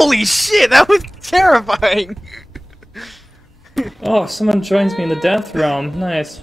Holy shit, that was terrifying! Oh, someone joins me in the death realm. Nice.